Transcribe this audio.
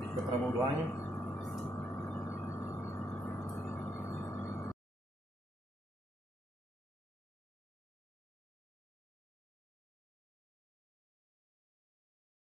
Fica para a